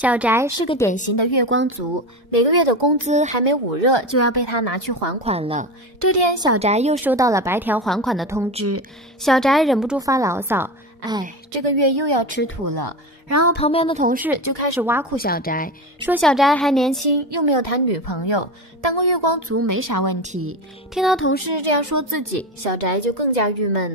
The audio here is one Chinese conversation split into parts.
小宅是个典型的月光族，每个月的工资还没捂热，就要被他拿去还款了。这天，小宅又收到了白条还款的通知，小宅忍不住发牢骚：“哎，这个月又要吃土了。”然后旁边的同事就开始挖苦小翟，说小翟还年轻，又没有谈女朋友，当个月光族没啥问题。听到同事这样说自己，小翟就更加郁闷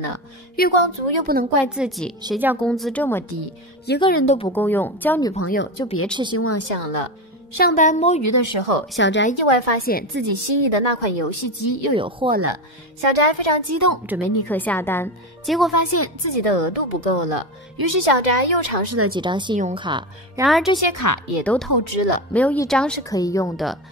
了。月光族又不能怪自己，谁叫工资这么低，一个人都不够用，交女朋友就别痴心妄想了。上班摸鱼的时候，小翟意外发现自己心仪的那款游戏机又有货了。小翟非常激动，准备立刻下单，结果发现自己的额度不够了。于是小翟又尝试了几张信用卡，然而这些卡也都透支了，没有一张是可以用的。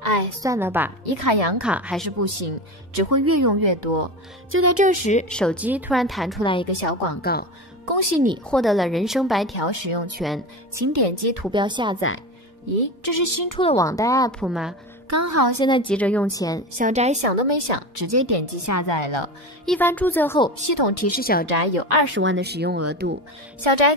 哎，算了吧，以卡养卡还是不行，只会越用越多。就在这时，手机突然弹出来一个小广告：“恭喜你获得了人生白条使用权，请点击图标下载。”咦，这是新出的网贷 app 吗？刚好现在急着用钱，小翟想都没想，直接点击下载了。一番注册后，系统提示小翟有二十万的使用额度，小翟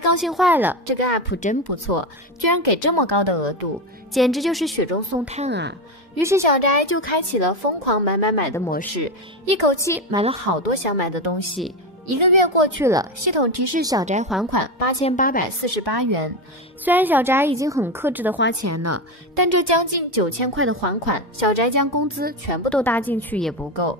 高兴坏了，这个 app 真不错，居然给这么高的额度，简直就是雪中送炭啊！于是小翟就开启了疯狂买买买的模式，一口气买了好多想买的东西。一个月过去了，系统提示小翟还款八千八百四十八元。虽然小翟已经很克制的花钱了，但这将近九千块的还款，小翟将工资全部都搭进去也不够。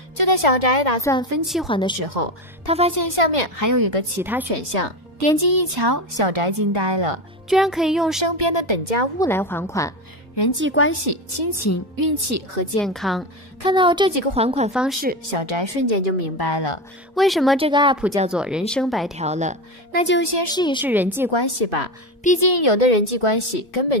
就在小翟打算分期还的时候，他发现下面还有一个其他选项，点击一瞧，小翟惊呆了，居然可以用身边的等价物来还款。人际关系、亲情、运气和健康，看到这几个还款方式，小翟瞬间就明白了为什么这个 app 叫做人生白条了。那就先试一试人际关系吧，毕竟有的人际关系根本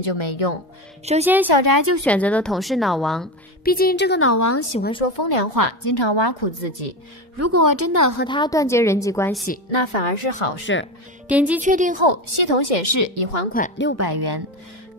就没用。首先，小翟就选择了同事老王，毕竟这个老王喜欢说风凉话，经常挖苦自己。如果真的和他断绝人际关系，那反而是好事。点击确定后，系统显示已还款六百元。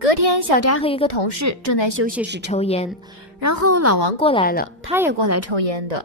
隔天，小翟和一个同事正在休息室抽烟，然后老王过来了，他也过来抽烟的。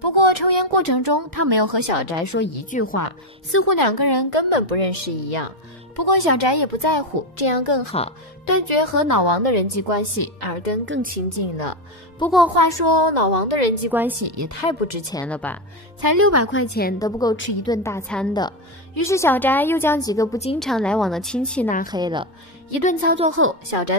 不过抽烟过程中，他没有和小翟说一句话，似乎两个人根本不认识一样。不过小翟也不在乎，这样更好，断绝和老王的人际关系，耳根更亲近了。不过话说，老王的人际关系也太不值钱了吧，才六百块钱都不够吃一顿大餐的。于是小翟又将几个不经常来往的亲戚拉黑了。一顿操作后，小翟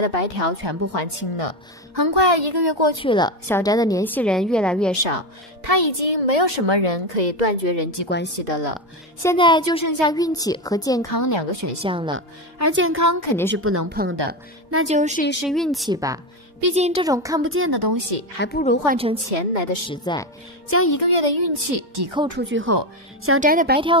的白条全部还清了。很快一个月过去了，小翟的联系人越来越少，他已经没有什么人可以断绝人际关系的了。现在就剩下运气和健康两个选项了，而健康肯定是不能碰的，那就试一试运气吧。毕竟这种看不见的东西，还不如换成钱来的实在。将一个月的运气抵扣出去后，小翟的白条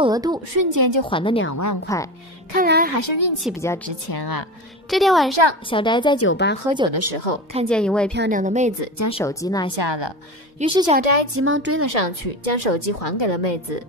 额度瞬间就还了两万块。看来还是运气比较值钱啊！这天晚上，小翟在酒吧喝酒的时候，看见一位漂亮的妹子将手机落下了，于是小翟急忙追了上去，将手机还给了妹子。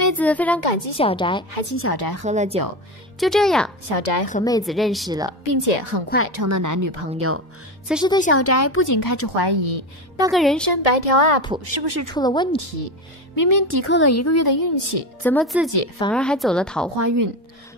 妹子非常感激小翟，还请小翟喝了酒。就这样，小翟和妹子认识了，并且很快成了男女朋友。此时的小翟不仅开始怀疑那个人生白条 app 是不是出了问题，明明抵扣了一个月的运气，怎么自己反而还走了桃花运？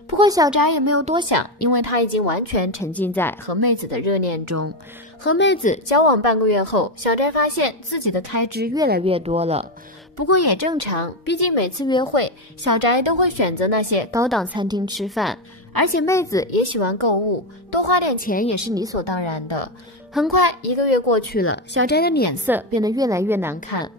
不过小翟也没有多想，因为他已经完全沉浸在和妹子的热恋中。和妹子交往半个月后，小翟发现自己的开支越来越多了。不过也正常，毕竟每次约会，小翟都会选择那些高档餐厅吃饭，而且妹子也喜欢购物，多花点钱也是理所当然的。很快一个月过去了，小翟的脸色变得越来越难看，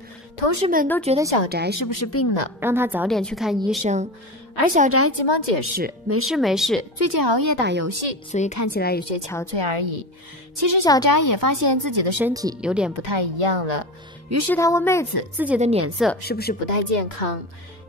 同事们都觉得小翟是不是病了，让他早点去看医生。而小翟急忙解释：“没事没事，最近熬夜打游戏，所以看起来有些憔悴而已。”其实小翟也发现自己的身体有点不太一样了，于是他问妹子自己的脸色是不是不太健康。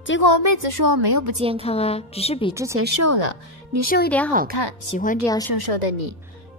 结果妹子说：“没有不健康啊，只是比之前瘦了。你瘦一点好看，喜欢这样瘦瘦的你。”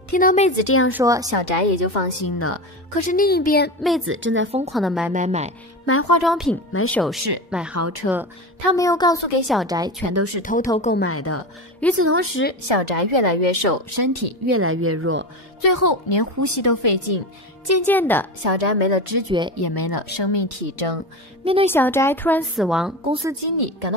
听到妹子这样说，小宅也就放心了。可是另一边，妹子正在疯狂的买买买。买化妆品、买首饰、买豪车，他没有告诉给小翟，全都是偷偷购买的。与此同时，小翟越来越瘦，身体越来越弱，最后连呼吸都费劲。渐渐的，小翟没了知觉，也没了生命体征。面对小翟突然死亡，公司经理感到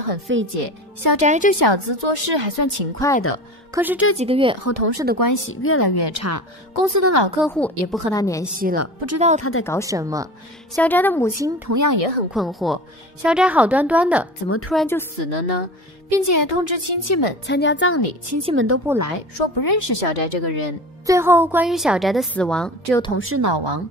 很费解。小翟这小子做事还算勤快的，可是这几个月和同事的关系越来越差，公司的老客户也不和他联系了，不知道他在搞什么。小翟的母亲同样也很困惑，小翟好端端的，怎么突然就死了呢？并且通知亲戚们参加葬礼，亲戚们都不来，说不认识小翟这个人。最后，关于小翟的死亡，只有同事老王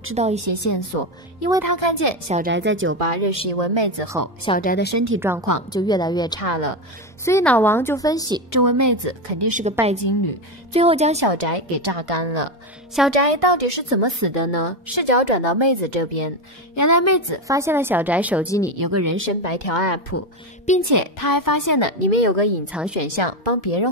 知道一些线索，因为他看见小翟在酒吧认识一位妹子后，小翟的身体状况就越来越差了。所以老王就分析，这位妹子肯定是个拜金女，最后将小翟给榨干了。小翟到底是怎么死的呢？视角转到妹子这边，原来妹子发现了小翟手机里有个人参白条 app，并且她还发现了里面有个隐藏选项帮别人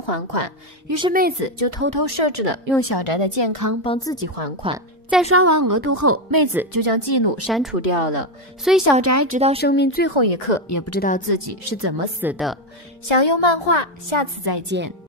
还款，于是妹子就偷偷设置了用小翟的健康帮自己还款。在刷完额度后，妹子就将记录删除掉了。所以小宅直到生命最后一刻也不知道自己是怎么死的。小优漫画，下次再见。